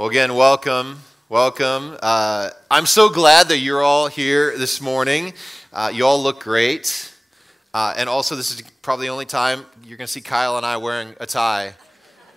Well, again, welcome. Welcome. Uh, I'm so glad that you're all here this morning. Uh, you all look great. Uh, and also, this is probably the only time you're going to see Kyle and I wearing a tie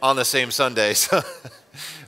on the same Sunday. So,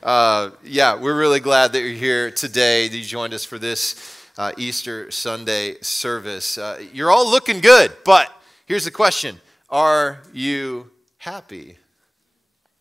uh, yeah, we're really glad that you're here today, that you joined us for this uh, Easter Sunday service. Uh, you're all looking good, but here's the question Are you happy?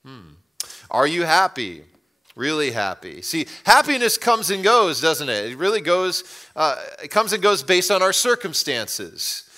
Hmm. Are you happy? Really happy. See, happiness comes and goes, doesn't it? It really goes, uh, it comes and goes based on our circumstances.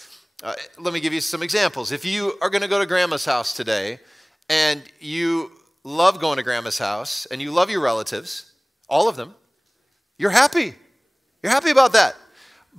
Uh, let me give you some examples. If you are going to go to grandma's house today and you love going to grandma's house and you love your relatives, all of them, you're happy. You're happy about that.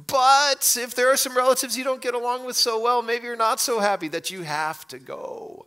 But if there are some relatives you don't get along with so well, maybe you're not so happy that you have to go.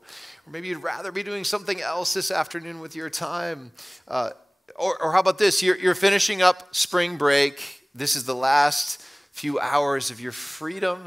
Or maybe you'd rather be doing something else this afternoon with your time. Uh, or, or how about this? You're, you're finishing up spring break. This is the last few hours of your freedom,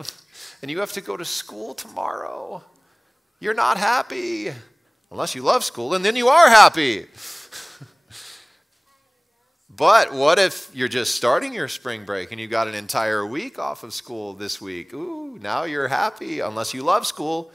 and you have to go to school tomorrow. You're not happy unless you love school, and then you are happy. But what if you're just starting your spring break and you got an entire week off of school this week? Ooh, now you're happy unless you love school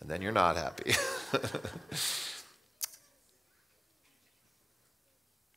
and then you're not happy.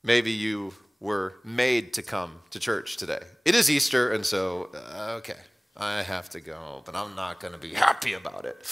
Maybe you were made to come to church today. It is Easter, and so, uh, okay, I have to go, but I'm not going to be happy about it.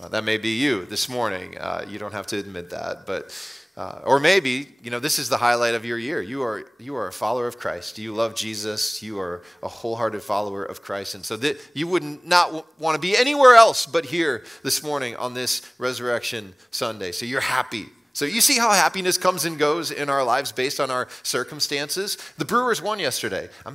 Uh, that may be you this morning. Uh, you don't have to admit that, but uh, or maybe, you know, this is the highlight of your year. You are, you are a follower of Christ. You love Jesus. You are a wholehearted follower of Christ. And so that you would not w- want to be anywhere else but here this morning on this Resurrection Sunday. So you're happy. So you see how happiness comes and goes in our lives based on our circumstances? The Brewers won yesterday. I'm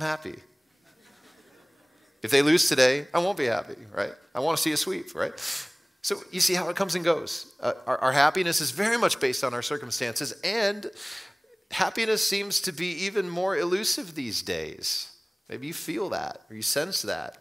happy. If they lose today, I won't be happy, right? I want to see a sweep, right? So you see how it comes and goes. Uh, our, our happiness is very much based on our circumstances, and happiness seems to be even more elusive these days. Maybe you feel that or you sense that.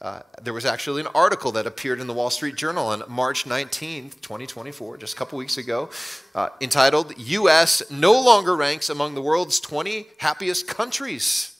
Uh, there was actually an article that appeared in the Wall Street Journal on March 19th, 2024, just a couple weeks ago, uh, entitled U.S. No Longer Ranks Among the World's 20 Happiest Countries.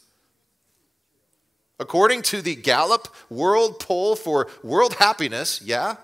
According to the Gallup World Poll for World Happiness, yeah,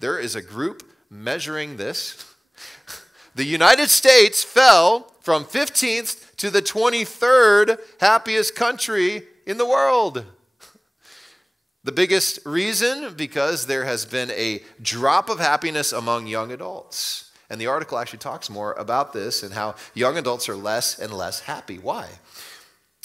there is a group measuring this. The United States fell from 15th to the 23rd happiest country in the world. The biggest reason because there has been a drop of happiness among young adults. And the article actually talks more about this and how young adults are less and less happy. Why?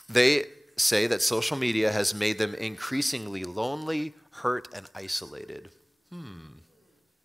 They say that social media has made them increasingly lonely, hurt, and isolated. Hmm.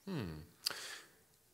Hmm.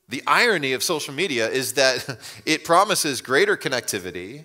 The irony of social media is that it promises greater connectivity,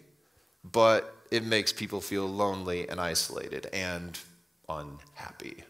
but it makes people feel lonely and isolated and unhappy.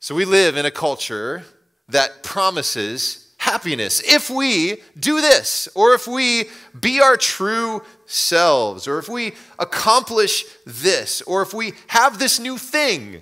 So we live in a culture that promises happiness if we do this, or if we be our true selves, or if we accomplish this, or if we have this new thing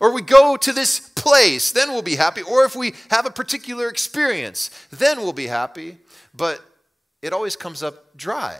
or we go to this place, then we'll be happy. Or if we have a particular experience, then we'll be happy. But it always comes up dry.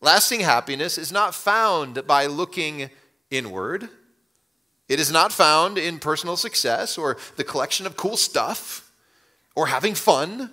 Lasting happiness is not found by looking inward. It is not found in personal success or the collection of cool stuff or having fun,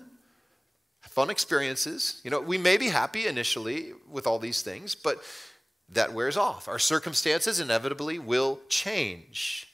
fun experiences. You know, we may be happy initially with all these things, but that wears off. Our circumstances inevitably will change.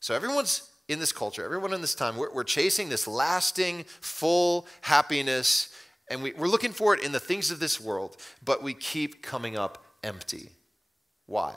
So, everyone's in this culture, everyone in this time, we're, we're chasing this lasting, full happiness, and we, we're looking for it in the things of this world, but we keep coming up empty. Why?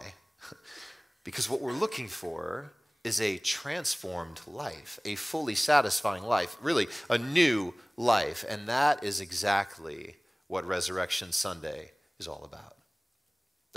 because what we're looking for is a transformed life, a fully satisfying life, really a new life. And that is exactly what Resurrection Sunday is all about.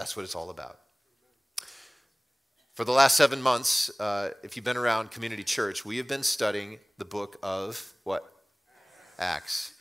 That's what it's all about. For the last seven months, uh, if you've been around Community Church, we have been studying the book of what? Acts.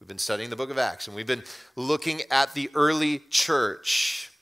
We've been studying the book of Acts, and we've been looking at the early church.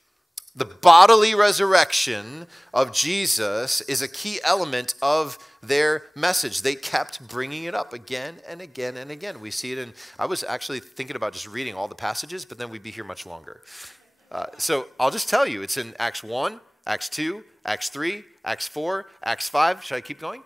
The bodily resurrection of Jesus is a key element of their message. They kept bringing it up again and again and again. We see it in, I was actually thinking about just reading all the passages, but then we'd be here much longer. Uh, so I'll just tell you it's in Acts 1, Acts 2, Acts 3, Acts 4, Acts 5. Should I keep going?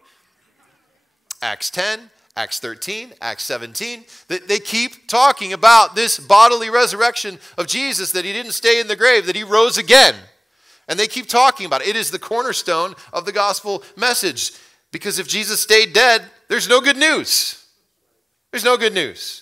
Acts 10, Acts 13, Acts 17. They keep talking about this bodily resurrection of Jesus, that he didn't stay in the grave, that he rose again. And they keep talking about it. It is the cornerstone of the gospel message. Because if Jesus stayed dead, there's no good news. There's no good news.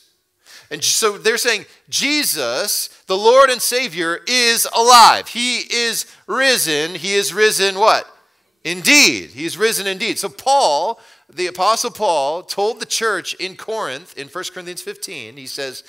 And so they're saying Jesus, the Lord and Savior, is alive. He is risen. He is risen what? Indeed. He is risen indeed. So Paul, the Apostle Paul, told the church in Corinth in 1 Corinthians 15, he says,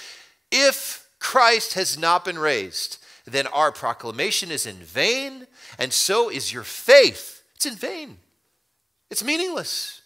If Christ has not been raised, then our proclamation is in vain, and so is your faith. It's in vain. It's meaningless.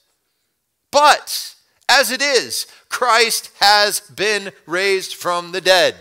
But as it is, Christ has been raised from the dead.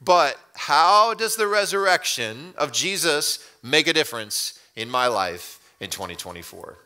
But how does the resurrection of Jesus make a difference in my life in 2024?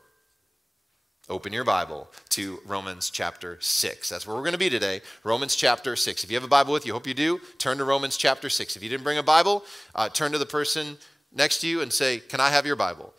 Open your Bible to Romans chapter 6. That's where we're going to be today. Romans chapter 6. If you have a Bible with you, hope you do, turn to Romans chapter 6. If you didn't bring a Bible, uh, turn to the person next to you and say, Can I have your Bible?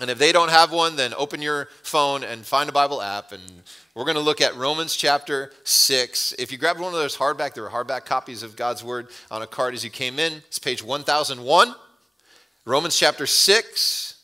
And if they don't have one, then open your phone and find a Bible app. And we're going to look at Romans chapter 6. If you grabbed one of those hardback, there are hardback copies of God's Word on a card as you came in. It's page 1001. Romans chapter 6.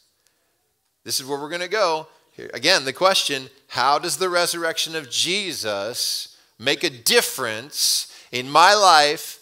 This is where we're going to go. Here, again, the question how does the resurrection of Jesus make a difference in my life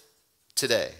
today?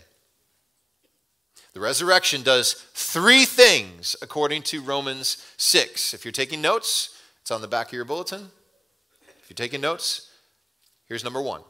The resurrection does three things according to Romans 6. If you're taking notes, it's on the back of your bulletin. If you're taking notes, here's number one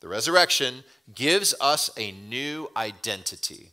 the resurrection gives us a new identity.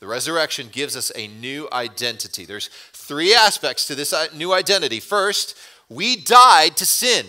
The resurrection gives us a new identity. There's three aspects to this uh, new identity. First, we died to sin.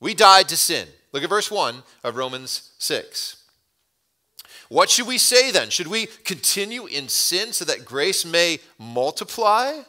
We died to sin. Look at verse 1 of Romans 6. What should we say then? Should we continue in sin so that grace may multiply?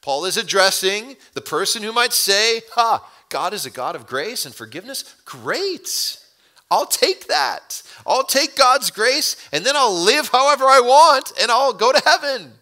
Paul is addressing the person who might say, Ha, God is a God of grace and forgiveness. Great. I'll take that. I'll take God's grace and then I'll live however I want and I'll go to heaven.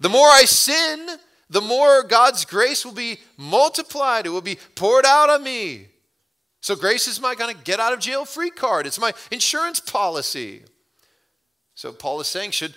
The more I sin, the more God's grace will be multiplied. It will be poured out on me. So grace is my kind of get out of jail free card. It's my insurance policy. So Paul is saying, should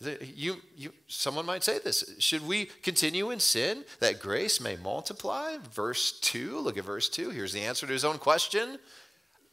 you, you someone might say this, should we continue in sin that grace may multiply? Verse 2, look at verse 2. Here's the answer to his own question.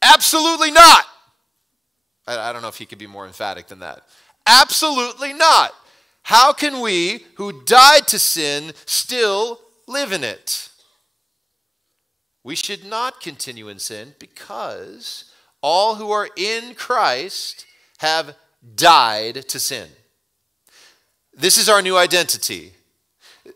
Absolutely not. I, I don't know if he could be more emphatic than that. Absolutely not. How can we who died to sin still live in it? We should not continue in sin because all who are in Christ have died to sin. This is our new identity.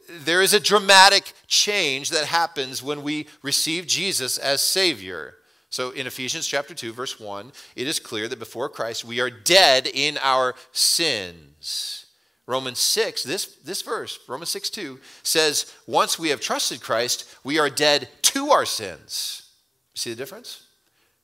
There is a dramatic change that happens when we receive Jesus as Savior. So in Ephesians chapter 2 verse 1, it is clear that before Christ we are dead in our sins. Romans 6, this, this verse, Romans 6 2, says, Once we have trusted Christ, we are dead to our sins. See the difference?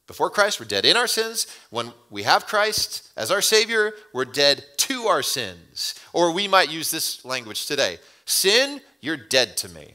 Before Christ, we're dead in our sins. When we have Christ as our Savior, we're dead to our sins. Or we might use this language today Sin, you're dead to me.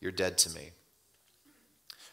You're dead to me.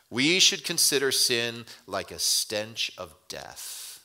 We should consider sin like a stench of death,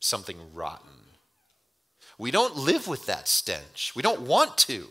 something rotten. We don't live with that stench. We don't want to.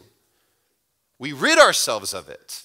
We rid ourselves of it.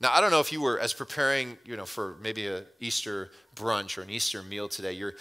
Now, I don't know if you were as preparing, you know, for maybe a Easter brunch or an Easter meal today, you're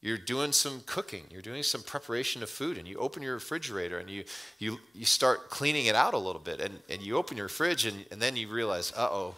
you're doing some cooking, you're doing some preparation of food, and you open your refrigerator and you you you start cleaning it out a little bit, and, and you open your fridge and, and then you realize, uh-oh,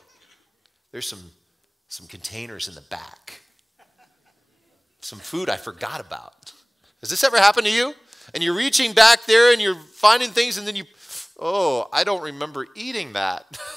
there's some some containers in the back. Some food I forgot about. Has this ever happened to you? and you're reaching back there and you're finding things, and then you, oh, I don't remember eating that.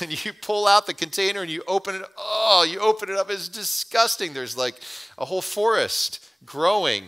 and you pull out the container and you open it. Oh, you open it up. It's disgusting. There's like a whole forest growing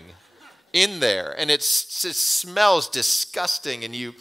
in there and it smells disgusting. And you,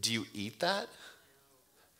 do you eat that?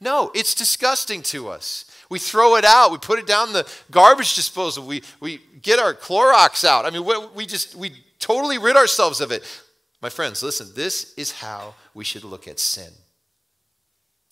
No, it's disgusting to us. We throw it out. We put it down the garbage disposal. We, we get our Clorox out. I mean, we, we just, we totally rid ourselves of it. My friends, listen, this is how we should look at sin.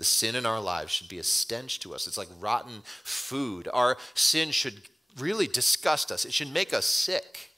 The sin in our lives should be a stench to us. It's like rotten food. Our sin should really disgust us, it should make us sick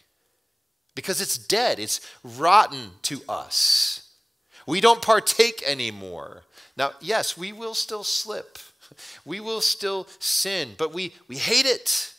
because it's dead, it's rotten to us. We don't partake anymore. Now, yes, we will still slip. We will still sin, but we, we hate it.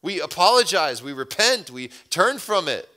We apologize, we repent, we turn from it.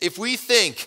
If we think,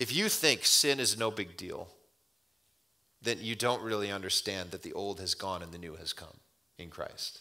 if you think sin is no big deal, then you don't really understand that the old has gone and the new has come in Christ.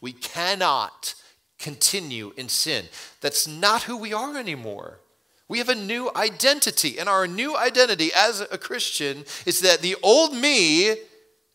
We cannot continue in sin. That's not who we are anymore. We have a new identity, and our new identity as a Christian is that the old me,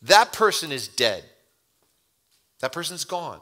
that person is dead. That person's gone.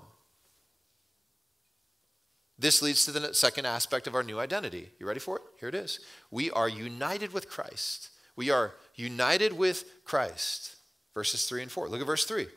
This leads to the second aspect of our new identity. You ready for it? Here it is. We are united with Christ. We are united with Christ. Verses 3 and 4. Look at verse 3.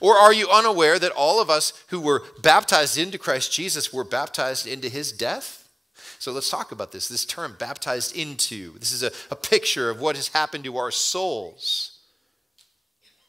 Or are you unaware that all of us who were baptized into Christ Jesus were baptized into his death? So let's talk about this. This term, baptized into, this is a, a picture of what has happened to our souls.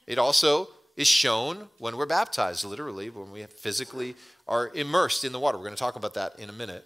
It also is shown when we're baptized, literally, when we physically are immersed in the water. We're going to talk about that in a minute.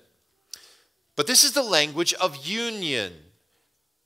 But this is the language of union.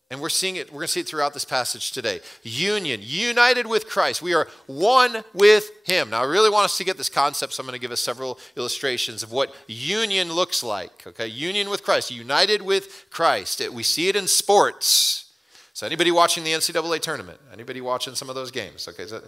And we're seeing it, we're going to see it throughout this passage today. Union, united with Christ. We are one with Him. Now, I really want us to get this concept, so I'm going to give us several illustrations of what union looks like. Okay, union with Christ, united with Christ. We see it in sports. So, anybody watching the NCAA tournament? Anybody watching some of those games? Okay, so,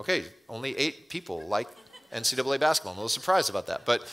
okay, only eight people like NCAA basketball. I'm a little surprised about that. But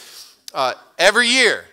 uh, every year,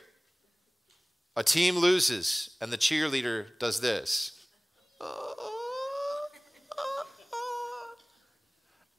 a team loses, and the cheerleader does this.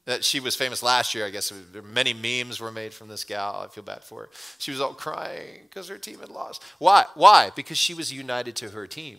That she was famous last year, I guess. Many memes were made from this gal. I feel bad for her. She was all crying because her team had lost. Why? Why? Because she was united to her team.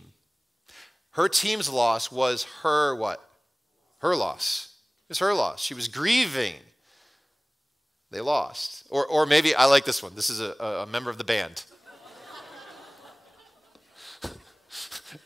Her team's loss was her what? Her loss. It was her loss. She was grieving. They lost. Or, or maybe I like this one. This is a, a member of the band.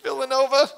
Villanova.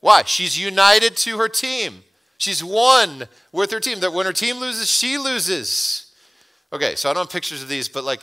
Why? She's united to her team. She's one with her team. That when her team loses, she loses. Okay, so I don't have pictures of these, but like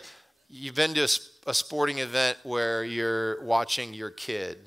you've been to a, a sporting event where you're watching your kid,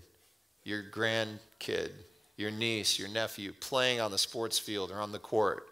your grandkid, your niece, your nephew playing on the sports field or on the court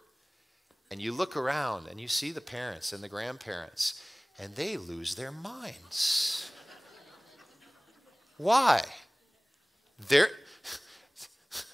and you look around and you see the parents and the grandparents, and they lose their minds. Why? They're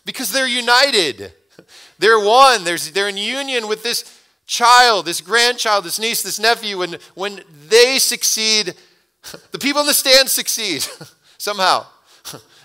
because they're united. They're one. They're in union with this child, this grandchild, this niece, this nephew. And when they succeed, the people in the stands succeed somehow.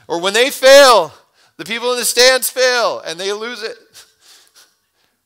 Or when they fail, the people in the stands fail and they lose it.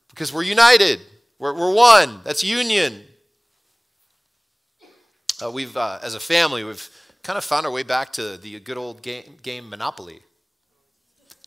Because we're united. We're, we're one. That's union. Uh, we've, uh, as a family, we've kind of found our way back to the good old game, game Monopoly.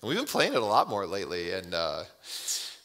And we've been playing it a lot more lately. And uh,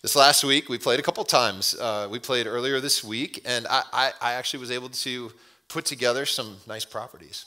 this last week, we played a couple times. Uh, we played earlier this week, and I, I, I, actually was able to put together some nice properties.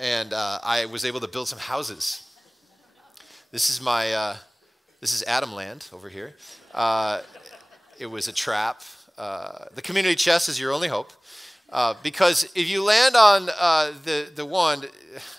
And uh, I was able to build some houses. This is my, uh, this is Adam Land over here. It was a trap. Uh, the community chest is your only hope. Uh, because if you land on uh, the, the one,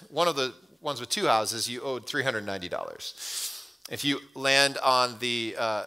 one of the ones with two houses, you owed $390. If you land on the uh,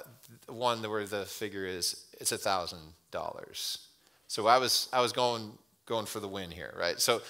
one where the figure is, it's $1,000. So I was, I was going, going for the win here, right? So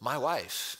my wife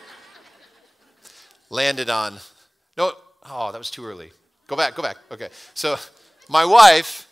landed on, no, oh, that was too early. Go back, go back. Okay. So my wife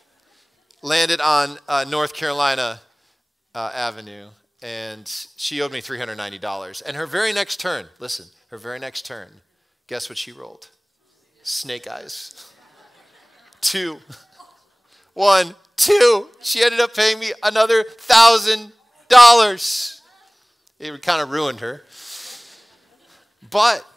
landed on uh, North Carolina uh, Avenue, and she owed me $390. And her very next turn, listen, her very next turn, guess what she rolled? Snake eyes. Two. one, two. She ended up paying me another thousand dollars. It kind of ruined her. But,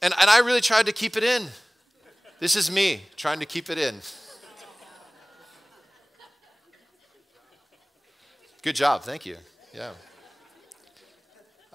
and, and I really tried to keep it in. This is me trying to keep it in. Good job, thank you. Yeah.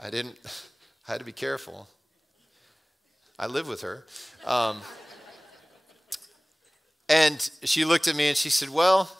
I didn't, I had to be careful. I live with her. Um, and she looked at me and she said, Well,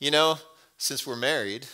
you know, since we're married,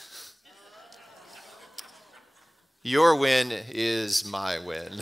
your win is my win.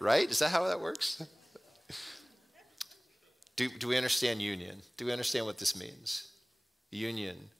right? Is that how that works? Do, do we understand union? Do we understand what this means? Union.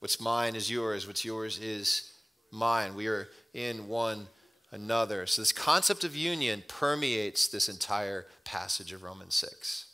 What's mine is yours, what's yours is mine. We are in one another. So, this concept of union permeates this entire passage of Romans 6.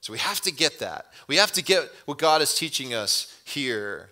So, we have to get that. We have to get what God is teaching us here.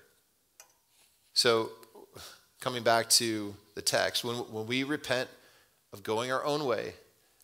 So, coming back to the text, when, when we repent of going our own way,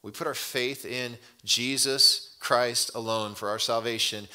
we put our faith in Jesus Christ alone for our salvation,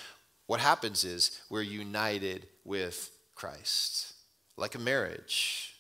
what happens is we're united with Christ, like a marriage.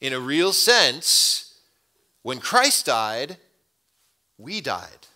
In a real sense, when Christ died, we died.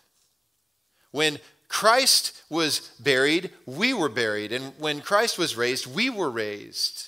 When Christ was buried, we were buried. And when Christ was raised, we were raised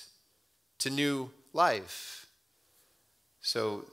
to new life. So,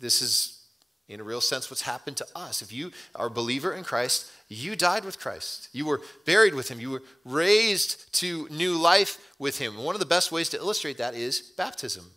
this is, in a real sense, what's happened to us. If you are a believer in Christ, you died with Christ. You were buried with him. You were raised to new life with him. One of the best ways to illustrate that is baptism.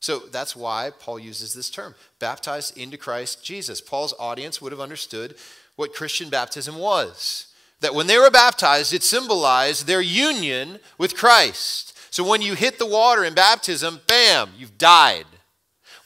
So that's why Paul uses this term baptized into Christ Jesus. Paul's audience would have understood what Christian baptism was. That when they were baptized, it symbolized their union with Christ. So when you hit the water in baptism, bam, you've died.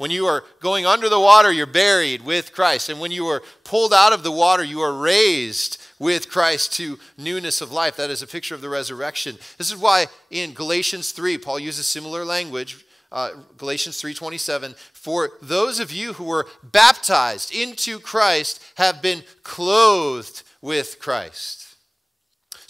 When you are going under the water, you're buried with Christ. And when you are pulled out of the water, you are raised with Christ to newness of life. That is a picture of the resurrection. This is why in Galatians 3, Paul uses similar language. Uh, Galatians 3:27 for those of you who were baptized into Christ have been clothed with Christ.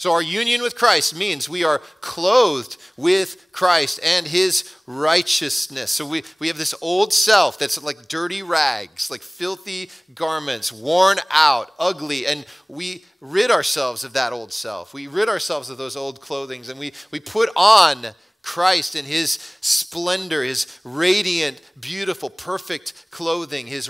So, our union with Christ means we are clothed with Christ and his righteousness. So, we, we have this old self that's like dirty rags, like filthy garments, worn out, ugly, and we rid ourselves of that old self. We rid ourselves of those old clothings and we, we put on Christ in his splendor, his radiant, beautiful, perfect clothing, his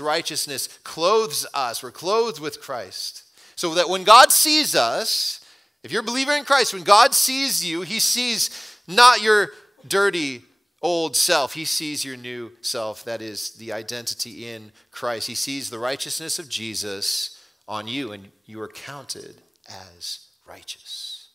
righteousness clothes us. We're clothed with Christ. So that when God sees us, if you're a believer in Christ, when God sees you, he sees not your dirty old self, he sees your new self. That is the identity in Christ. He sees the righteousness of Jesus on you, and you are counted as righteous.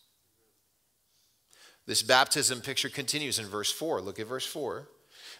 This baptism picture continues in verse 4. Look at verse 4.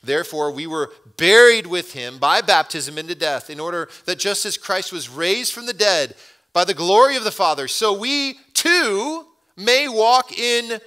Therefore, we were buried with him by baptism into death, in order that just as Christ was raised from the dead by the glory of the Father, so we too may walk in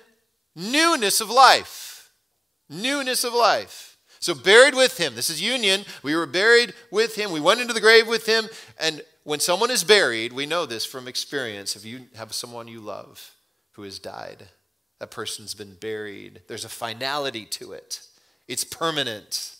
newness of life. Newness of life. So, buried with him. This is union. We were buried with him. We went into the grave with him. And when someone is buried, we know this from experience. If you have someone you love who has died, that person's been buried. There's a finality to it, it's permanent.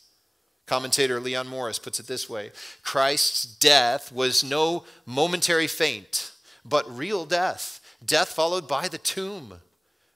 Commentator Leon Morris puts it this way Christ's death was no momentary faint, but real death death followed by the tomb.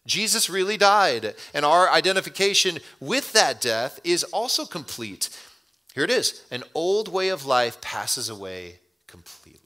Jesus really died, and our identification with that death is also complete. Here it is an old way of life passes away completely.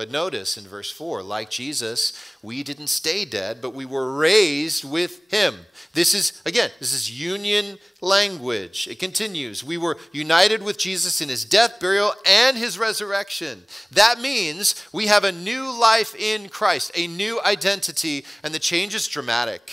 But notice in verse 4, like Jesus, we didn't stay dead, but we were raised with him. This is, again, this is union language. It continues. We were united with Jesus in his death, burial, and his resurrection. That means we have a new life in Christ, a new identity, and the change is dramatic.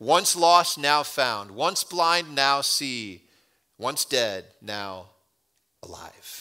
Once lost, now found. Once blind, now see. Once dead, now alive.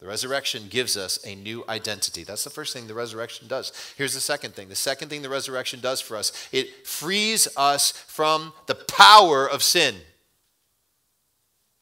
The resurrection gives us a new identity. That's the first thing the resurrection does. Here's the second thing. The second thing the resurrection does for us it frees us from the power of sin.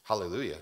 Hallelujah.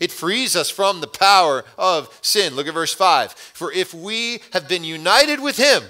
It frees us from the power of sin. Look at verse 5. For if we have been united with him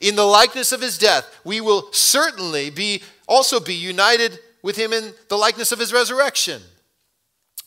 in the likeness of his death, we will certainly be also be united with him in the likeness of his resurrection.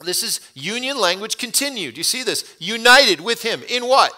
This is union language continued. You see this? United with him in what?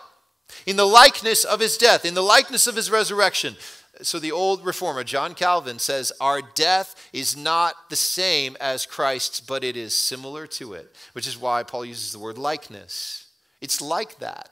In the likeness of his death, in the likeness of his resurrection. So the old reformer, John Calvin, says, Our death is not the same as Christ's, but it is similar to it, which is why Paul uses the word likeness. It's like that.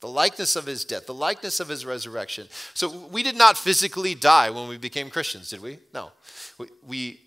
The likeness of his death, the likeness of his resurrection. So we did not physically die when we became Christians, did we? No. We, we,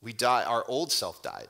we die, our old self died.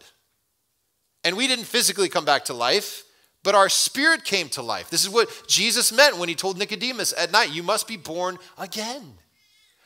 And we didn't physically come back to life, but our spirit came to life. This is what Jesus meant when he told Nicodemus at night, You must be born again.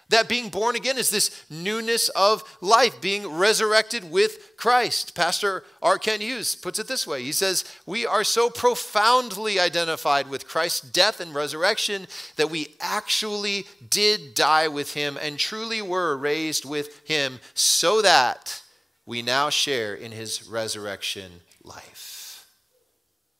That being born again is this newness of life, being resurrected with Christ. Pastor R. Kent Hughes puts it this way He says, We are so profoundly identified with Christ's death and resurrection that we actually did die with him and truly were raised with him so that we now share in his resurrection life.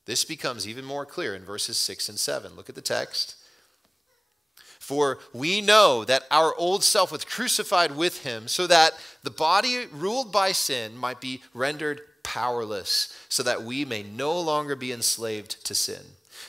This becomes even more clear in verses 6 and 7. Look at the text. For we know that our old self was crucified with him, so that the body ruled by sin might be rendered powerless, so that we may no longer be enslaved to sin.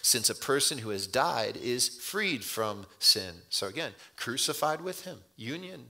Since a person who has died is freed from sin. So again, crucified with him, union.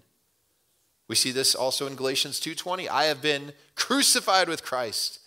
We see this also in Galatians 2:20. I have been crucified with Christ.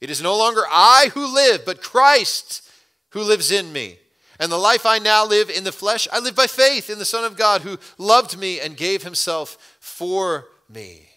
It is no longer I who live, but Christ who lives in me. And the life I now live in the flesh, I live by faith in the Son of God who loved me and gave himself for me.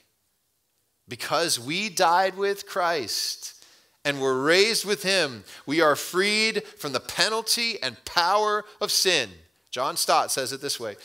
Because we died with Christ and were raised with him, we are freed from the penalty and power of sin. John Stott says it this way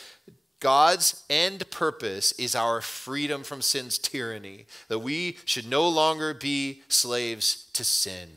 God's end purpose is our freedom from sin's tyranny, that we should no longer be slaves to sin.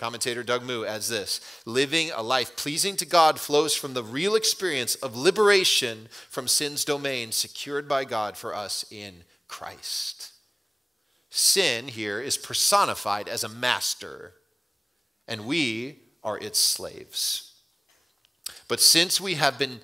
Commentator Doug Moo adds this Living a life pleasing to God flows from the real experience of liberation from sin's domain secured by God for us in Christ. Sin here is personified as a master, and we are its slaves. But since we have been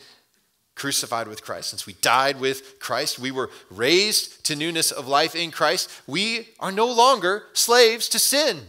crucified with Christ, since we died with Christ, we were raised to newness of life in Christ, we are no longer slaves to sin.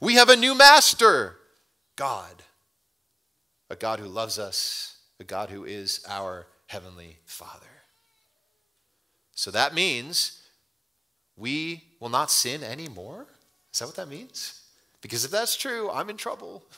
We have a new master, God. A God who loves us, a God who is our heavenly Father. So that means we will not sin anymore? Is that what that means? Because if that's true, I'm in trouble.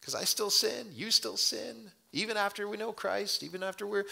Because I still sin, you still sin. Even after we know Christ, even after we're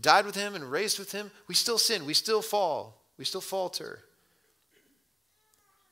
died with him and raised with him, we still sin, we still fall, we still falter.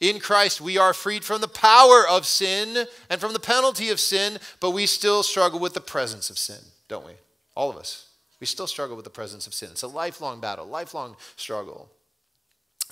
In Christ, we are freed from the power of sin and from the penalty of sin, but we still struggle with the presence of sin, don't we? All of us. We still struggle with the presence of sin. It's a lifelong battle, lifelong struggle.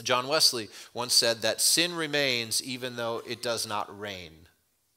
John Wesley once said that sin remains even though it does not reign.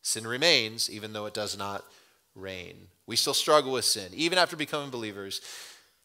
Sin remains even though it does not reign. We still struggle with sin. Even after becoming believers,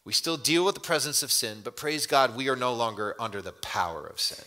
we still deal with the presence of sin, but praise God, we are no longer under the power of sin.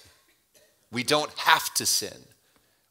We don't have to sin,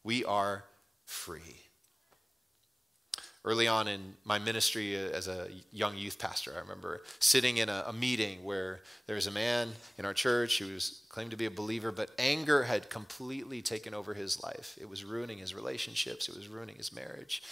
we are free. Early on in my ministry as a young youth pastor, I remember sitting in a, a meeting where there was a man in our church who was claimed to be a believer, but anger had completely taken over his life. It was ruining his relationships, it was ruining his marriage.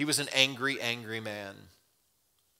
He was an angry, angry man.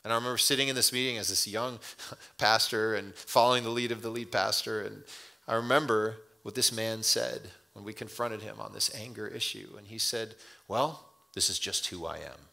And I remember sitting in this meeting as this young pastor and following the lead of the lead pastor. And I remember what this man said when we confronted him on this anger issue. And he said, Well, this is just who I am.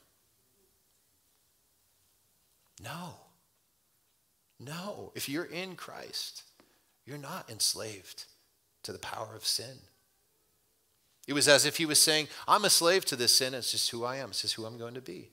No. No. If you're in Christ, you're not enslaved to the power of sin. It was as if he was saying, I'm a slave to this sin. It's just who I am. It's just who I'm going to be.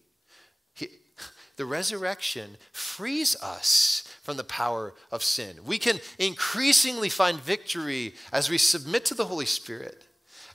He, the resurrection frees us from the power of sin. We can increasingly find victory as we submit to the Holy Spirit,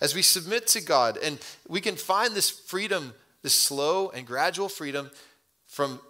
as we submit to God, and we can find this freedom, this slow and gradual freedom from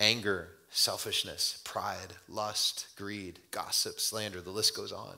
anger, selfishness, pride, lust, greed, gossip, slander. The list goes on.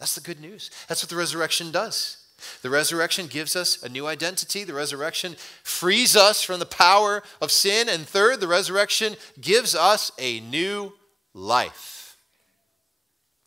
That's the good news. That's what the resurrection does. The resurrection gives us a new identity. The resurrection frees us from the power of sin. And third, the resurrection gives us a new life.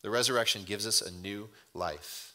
The resurrection gives us a new life.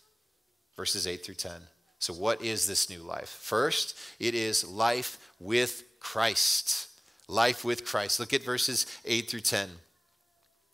Verses 8 through 10. So, what is this new life? First, it is life with Christ. Life with Christ. Look at verses 8 through 10.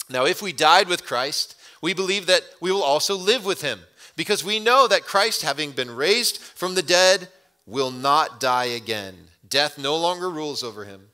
Now, if we died with Christ, we believe that we will also live with him because we know that Christ, having been raised from the dead, will not die again. Death no longer rules over him.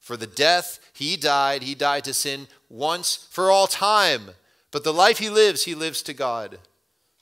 For the death he died, he died to sin once for all time. But the life he lives, he lives to God.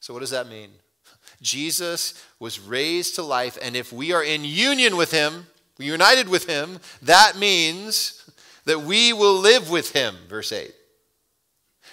So, what does that mean? Jesus was raised to life, and if we are in union with him, united with him, that means that we will live with him. Verse 8.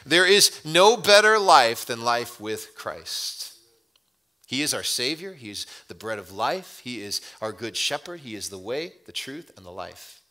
There is no better life than life with Christ. He is our Savior. He is the bread of life. He is our good shepherd. He is the way, the truth, and the life.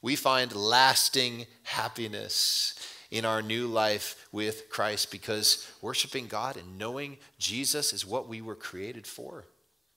We find lasting happiness in our new life with Christ because worshiping God and knowing Jesus is what we were created for.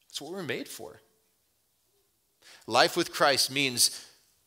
It's what we're made for. Life with Christ means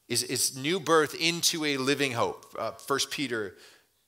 is, is new birth into a living hope. Uh, 1 Peter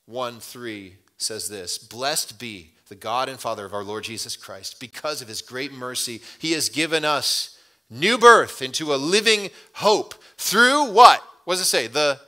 1 3 says this Blessed be the God and Father of our Lord Jesus Christ. Because of his great mercy, he has given us new birth into a living hope through what? What does it say? The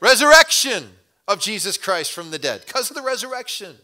resurrection of Jesus Christ from the dead. Because of the resurrection.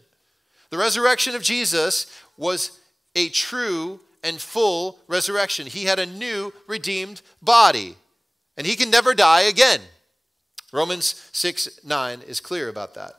The resurrection of Jesus was a true and full resurrection. He had a new redeemed body, and he can never die again. Romans 6 9 is clear about that.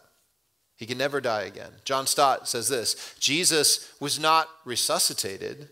He can never die again. John Stott says this Jesus was not resuscitated,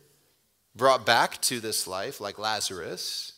brought back to this life like Lazarus.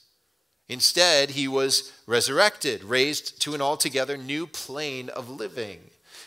Instead, he was resurrected, raised to an altogether new plane of living.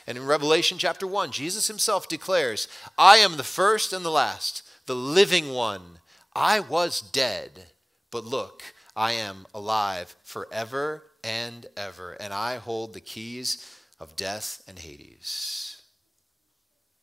And in Revelation chapter 1, Jesus himself declares, I am the first and the last, the living one. I was dead, but look, I am alive forever and ever, and I hold the keys of death and Hades.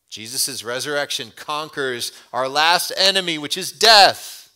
Jesus' resurrection conquers our last enemy, which is death.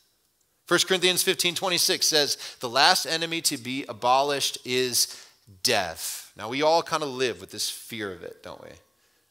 1 Corinthians 15 26 says, The last enemy to be abolished is death. Now, we all kind of live with this fear of it, don't we?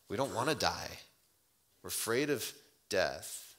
We don't want to die, we're afraid of death.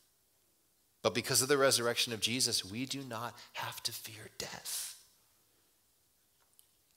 But because of the resurrection of Jesus, we do not have to fear death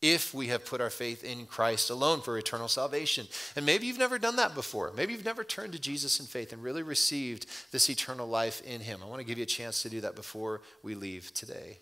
if we have put our faith in Christ alone for eternal salvation. And maybe you've never done that before. Maybe you've never turned to Jesus in faith and really received this eternal life in Him. I want to give you a chance to do that before we leave today.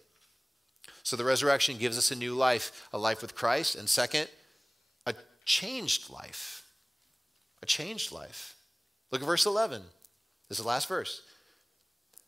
So, the resurrection gives us a new life, a life with Christ. And second, a changed life. A changed life. Look at verse 11. This is the last verse.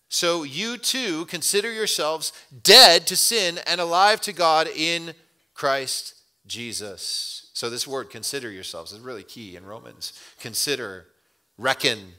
So you too consider yourselves dead to sin and alive to God in Christ Jesus. So, this word, consider yourselves, is really key in Romans. Consider, reckon,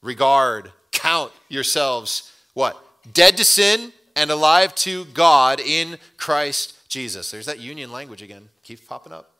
regard, count yourselves what? Dead to sin and alive to God in Christ Jesus. There's that union language again, keeps popping up.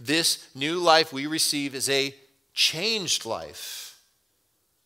This new life we receive is a changed life.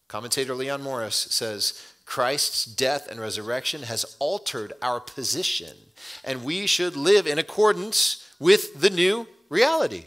Commentator Leon Morris says Christ's death and resurrection has altered our position, and we should live in accordance with the new reality.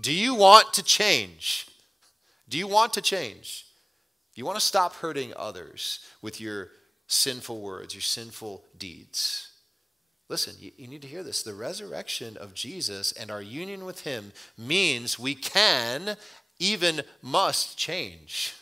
Do you want to change? Do you want to change? Do you want to stop hurting others with your sinful words, your sinful deeds? Listen, you, you, need to hear this. The resurrection of Jesus and our union with Him means we can, even must change.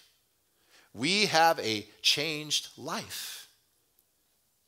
We have a changed life.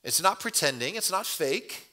It's not pretending, it's not fake.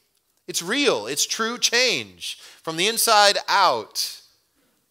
It's real, it's true change from the inside out.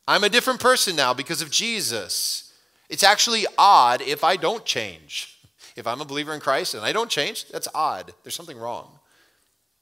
I'm a different person now because of Jesus. It's actually odd if I don't change. If I'm a believer in Christ and I don't change, that's odd. There's something wrong.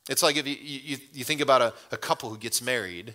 It's like if you, you, you think about a, a couple who gets married,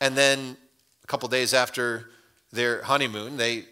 and then a couple days after their honeymoon, they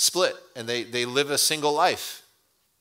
split and they, they live a single life.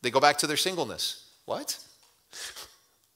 They go back to their singleness. What?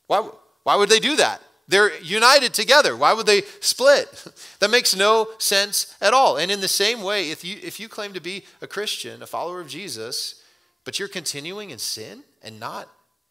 Why, why would they do that? They're united together. Why would they split? That makes no sense at all. And in the same way, if you, if you claim to be a Christian, a follower of Jesus, but you're continuing in sin and not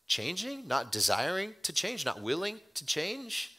changing, not desiring to change, not willing to change,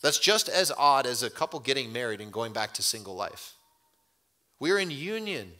that's just as odd as a couple getting married and going back to single life. We're in union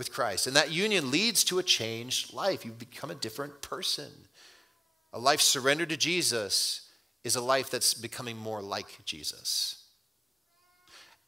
with Christ, and that union leads to a changed life. You become a different person. A life surrendered to Jesus is a life that's becoming more like Jesus.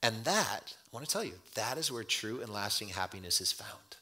And that, I want to tell you, that is where true and lasting happiness is found.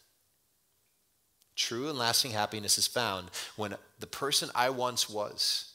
True and lasting happiness is found when the person I once was,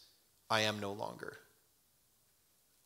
I am no longer.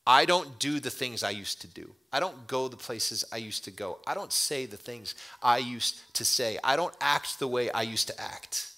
I don't do the things I used to do. I don't go the places I used to go. I don't say the things I used to say. I don't act the way I used to act.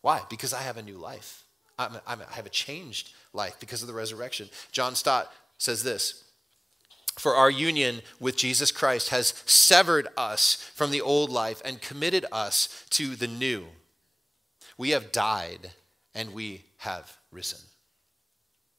Why? Because I have a new life. I'm, I'm, i have a changed life because of the resurrection. John Stott says this For our union with Jesus Christ has severed us from the old life and committed us to the new. We have died and we have risen.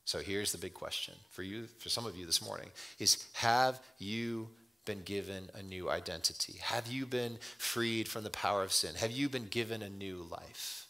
So here's the big question for you, for some of you this morning is have you been given a new identity? Have you been freed from the power of sin? Have you been given a new life?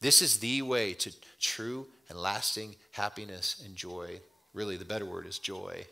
This is the way to true and lasting happiness and joy. Really, the better word is joy.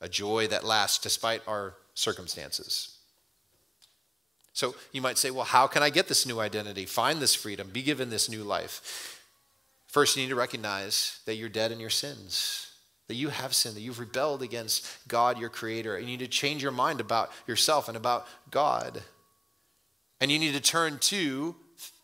A joy that lasts despite our circumstances. So you might say, well, how can I get this new identity, find this freedom, be given this new life? First, you need to recognize that you're dead in your sins, that you have sinned, that you've rebelled against God, your creator. You need to change your mind about yourself and about God. And you need to turn to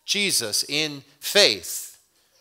Jesus in faith.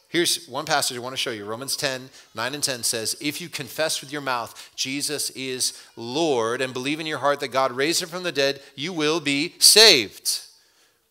Here's one passage I want to show you Romans 10, 9 and 10 says, If you confess with your mouth Jesus is Lord and believe in your heart that God raised him from the dead, you will be saved.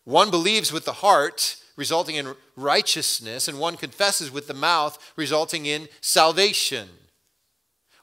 One believes with the heart resulting in righteousness, and one confesses with the mouth, resulting in salvation.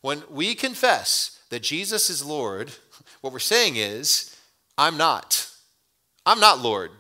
When we confess that Jesus is Lord, what we're saying is, I'm not. I'm not Lord.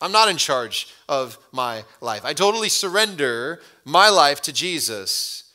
I'm not in charge of my life. I totally surrender my life to Jesus.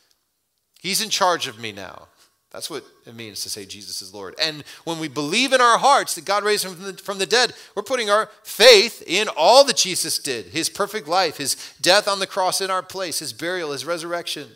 He's in charge of me now. That's what it means to say Jesus is Lord. And when we believe in our hearts that God raised him from the, from the, dead, we're putting our faith in all that Jesus did his perfect life, his death on the cross in our place, his burial, his resurrection.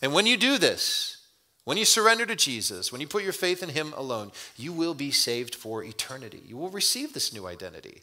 And when you do this, when you surrender to Jesus, when you put your faith in him alone, you will be saved for eternity. You will receive this new identity.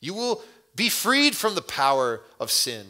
You will be freed from the power of sin,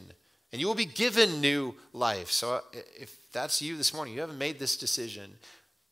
and you will be given new life. So uh, if that's you this morning, you haven't made this decision,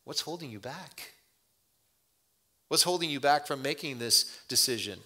what's holding you back? What's holding you back from making this decision?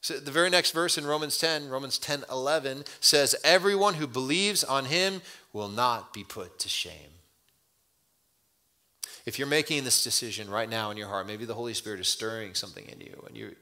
So the very next verse in Romans 10, Romans 10 11, says, Everyone who believes on him will not be put to shame. If you're making this decision right now in your heart, maybe the Holy Spirit is stirring something in you and you're,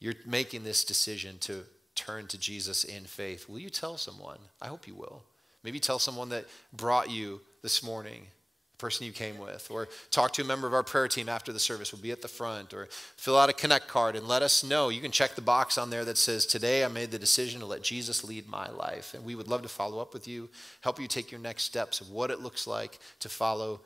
you're making this decision to turn to Jesus in faith, will you tell someone? I hope you will. Maybe tell someone that brought you this morning, the person you came with, or talk to a member of our prayer team after the service. We'll be at the front, or fill out a connect card and let us know. You can check the box on there that says, Today I made the decision to let Jesus lead my life. And we would love to follow up with you, help you take your next steps of what it looks like to follow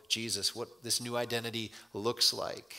Jesus, what this new identity looks like.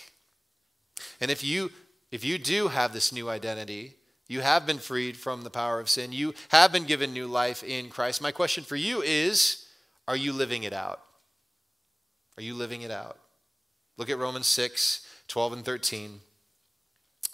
And if you if you do have this new identity, you have been freed from the power of sin. You have been given new life in Christ. My question for you is are you living it out? Are you living it out? Look at Romans 6 12 and 13.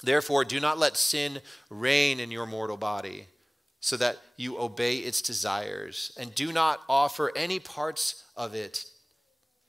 Therefore, do not let sin reign in your mortal body, so that you obey its desires, and do not offer any parts of it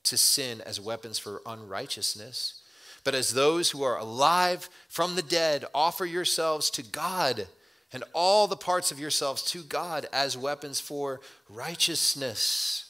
to sin as weapons for unrighteousness but as those who are alive from the dead, offer yourselves to God and all the parts of yourselves to God as weapons for righteousness.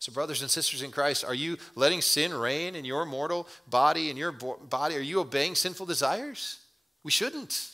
So, brothers and sisters in Christ, are you letting sin reign in your mortal body, in your body? Are you obeying sinful desires? We shouldn't.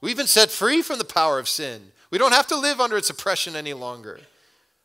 We've been set free from the power of sin. We don't have to live under its oppression any longer.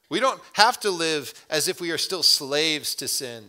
We don't have to live as if we are still slaves to sin.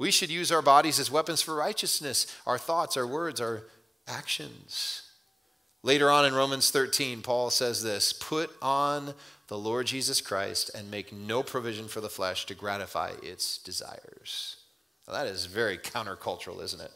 We should use our bodies as weapons for righteousness, our thoughts, our words, our actions. Later on in Romans 13, Paul says this Put on the Lord Jesus Christ and make no provision for the flesh to gratify its desires. Now, that is very countercultural, isn't it?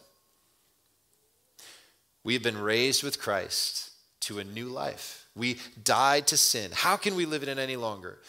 We have been raised with Christ to a new life. We died to sin. How can we live in it any longer?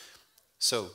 So,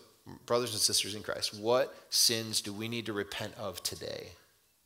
brothers and sisters in Christ, what sins do we need to repent of today,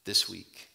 this week?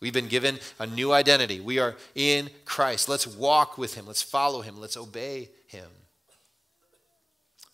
We've been given a new identity. We are in Christ. Let's walk with Him. Let's follow Him. Let's obey Him.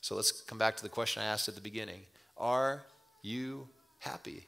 So let's come back to the question I asked at the beginning Are you happy?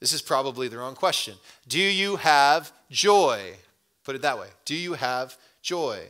This is probably the wrong question. Do you have joy? Put it that way. Do you have joy?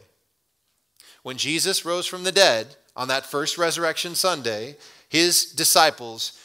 When Jesus rose from the dead on that first resurrection Sunday, his disciples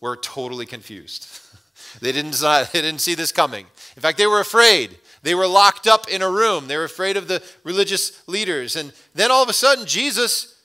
were totally confused. they, didn't, they didn't see this coming. In fact, they were afraid. They were locked up in a room. They were afraid of the religious leaders. And then all of a sudden, Jesus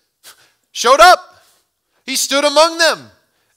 showed up. He stood among them.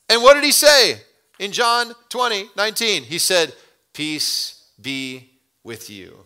And what did he say? In John 20, 19, he said, Peace be with you.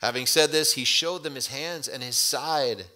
Having said this, he showed them his hands and his side.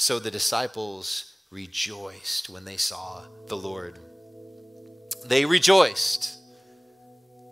So the disciples rejoiced when they saw the Lord. They rejoiced.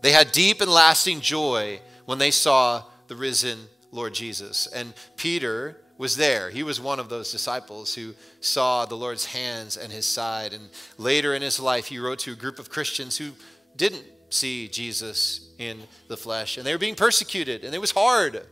They had deep and lasting joy when they saw the risen Lord Jesus. And Peter was there. He was one of those disciples who saw the Lord's hands and his side. And later in his life, he wrote to a group of Christians who didn't see Jesus in the flesh. And they were being persecuted, and it was hard.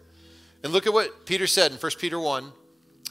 And look at what Peter said in 1 Peter 1.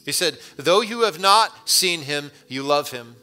He said, Though you have not seen him, you love him.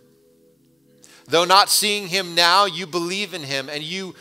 Though not seeing him now, you believe in him, and you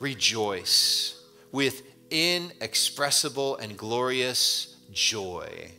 rejoice with inexpressible and glorious joy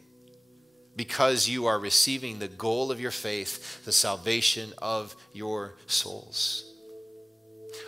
because you are receiving the goal of your faith, the salvation of your souls.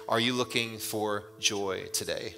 Are you looking for joy today?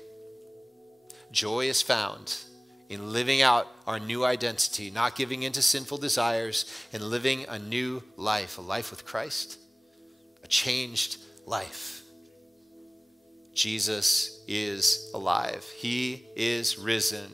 Joy is found in living out our new identity, not giving into sinful desires, and living a new life, a life with Christ, a changed life. Jesus is alive, He is risen.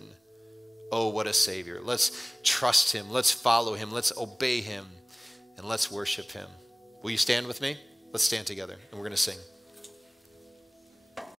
Oh, what a Savior. Let's trust Him. Let's follow Him. Let's obey Him. And let's worship Him. Will you stand with me? Let's stand together and we're going to sing.